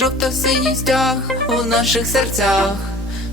Жовто-синій стяг у наших серцях.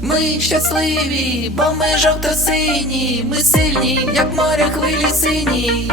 Ми щасливі, бо ми жовто-сині, ми сильні, як моря, хвилі сині.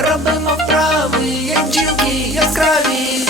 Робимо вправи, як джілки яскраві.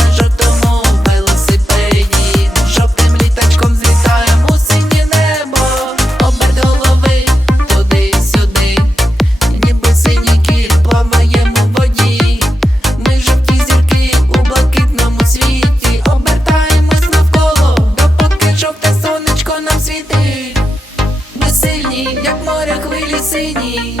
моря хвилі сині,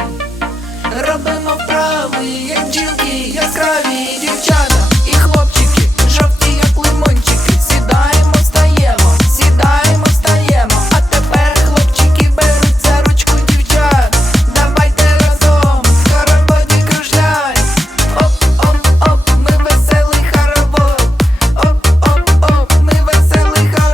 робимо вправу.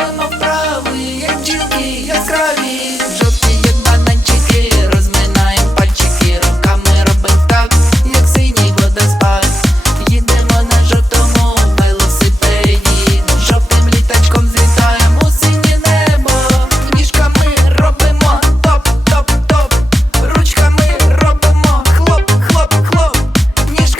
but my brother, we ain't you.